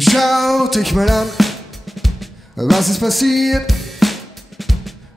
Schau dich mal an, was ist passiert?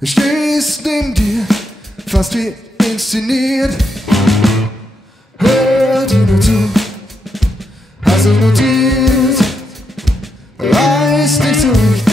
Stehst neben dir, fast wie inszeniert. Hör dir nur zu, hast es notiert, weiß nicht so richtig.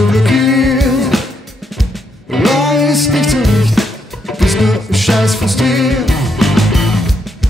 zu blockieren. Weiß nicht so recht, bist nur scheiß frustriert.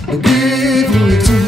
Gib ruhig zu,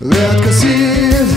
werd kassiert,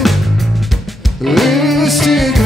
ist dir